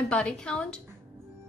body count?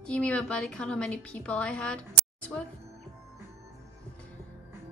Do you mean my body count how many people I had with?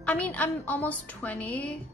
I mean, I'm almost 20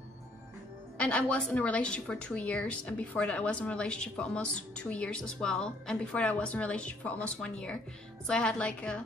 and I was in a relationship for two years and before that I was in a relationship for almost two years as well and before that I was in a relationship for almost one year so I had like a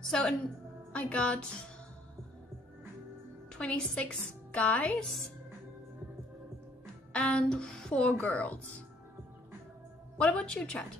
so and I got 26 guys and four girls what about you Chad